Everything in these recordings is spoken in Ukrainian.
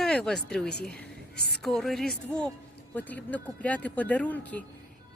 Вітаю вас, друзі! Скоро Різдво. Потрібно купляти подарунки.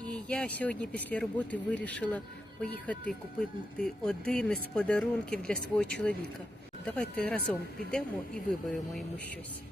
І я сьогодні після роботи вирішила поїхати купити один із подарунків для свого чоловіка. Давайте разом підемо і виберемо йому щось.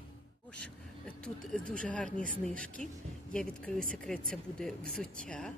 Тож тут дуже гарні знижки. Я відкрию секрет, це буде взуття.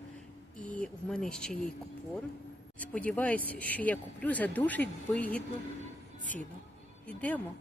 І в мене ще є купон. Сподіваюсь, що я куплю за дуже вигідну ціну. Йдемо.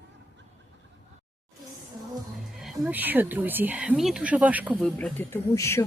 Ну що, друзі, мені дуже важко вибрати, тому що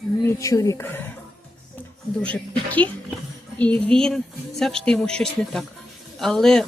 мій чоловік дуже пікі, і він завжди йому щось не так. Але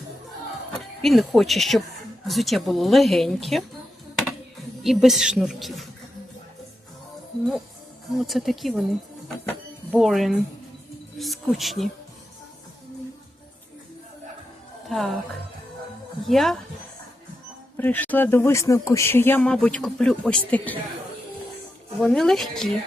він не хоче, щоб взуття було легеньке і без шнурків. Ну, ну це такі вони boring, скучні. Так, я прийшла до висновку, що я, мабуть, куплю ось такі. Вони легкі,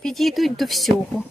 підійдуть до всього.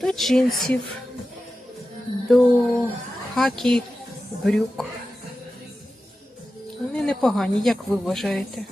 До джинсів, до хакі брюк. Вони непогані, як ви вважаєте?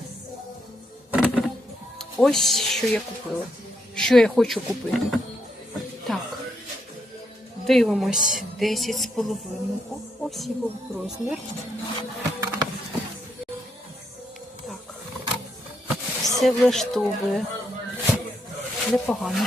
Ось що я купила. Що я хочу купити. Так. Дивимось 10 з половиною. О, ось його розмір. Все влаштовує. Непогано.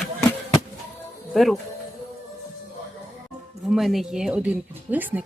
Беру. В мене є один підписник,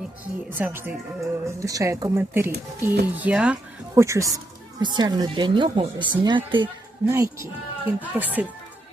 який завжди е, лишає коментарі. І я хочу спеціально для нього зняти Nike. Він просив,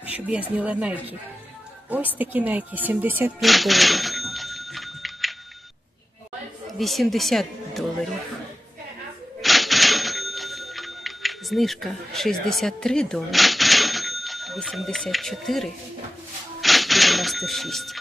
щоб я зняла Nike. Ось такі Nike, 75 доларів. 80 доларів. Знижка 63 долари. 84, 96,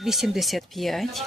85,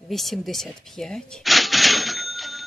85,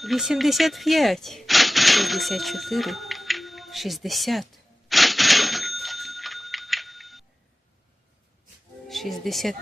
85, 64, 60, 68,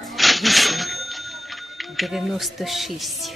96.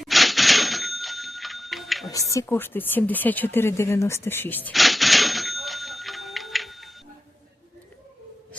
Ось ці коштують 74,96.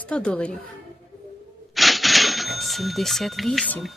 100 доларів. 78.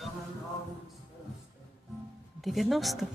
90.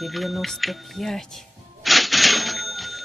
95.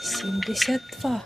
72.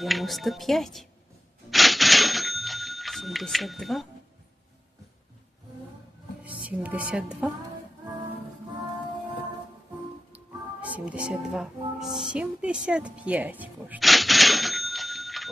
95. 72. 72. 72. 75 коштує.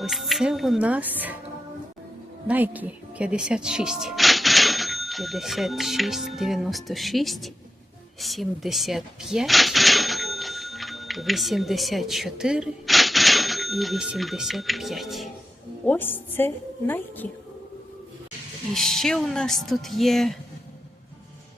Ось це у нас Nike 56. 56, 96, 75, 84 і 85. Ось це Nike. І ще у нас тут є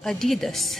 Adidas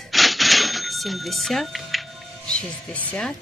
70, 60,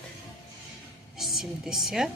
70,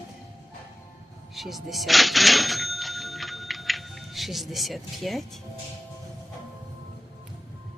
65, 65,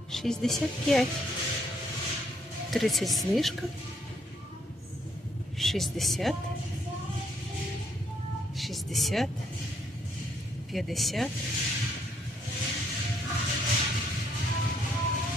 65, 30 знижка, 60, 60, 50,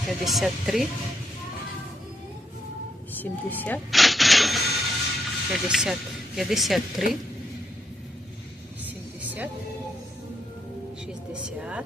53, 70, 50, 53, 70, 60,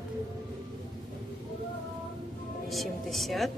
80,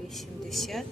80,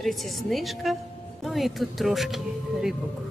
30 знижка. Ну і тут трошки рибок.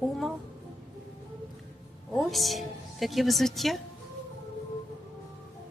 Пума. Ось таке взуття.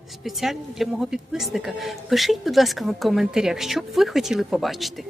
Спеціально для мого підписника. Пишіть, будь ласка, в коментарях, що б ви хотіли побачити.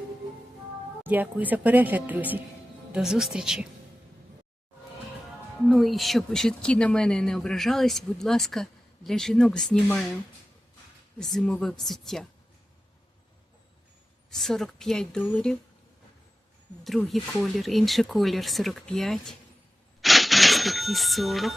Дякую за перегляд, друзі. До зустрічі. Ну і щоб жінки на мене не ображались, будь ласка, для жінок знімаю зимове взуття. 45 доларів. Другий колір, інший колір 45. Ось такі 40.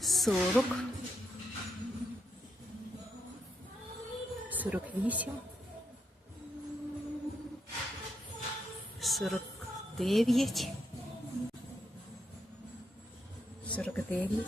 40. 48, 49, 49,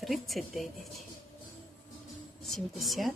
39, 70,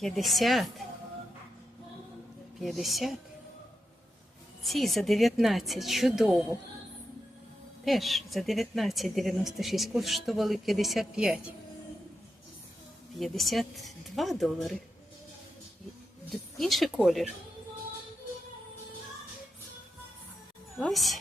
50, 50. Ці за 19 чудово. Теж за 19,96 коштували 55. 52 долари. Інший колір. Ось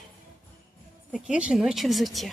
таке жіноче взуття.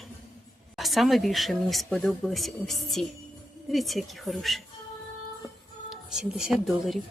А саме більше мені сподобалися ось ці. Дивіться, які хороші. 70 доларів.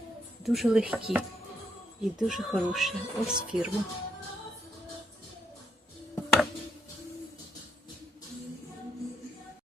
Дуже легкі і дуже хороші. Ось фірма.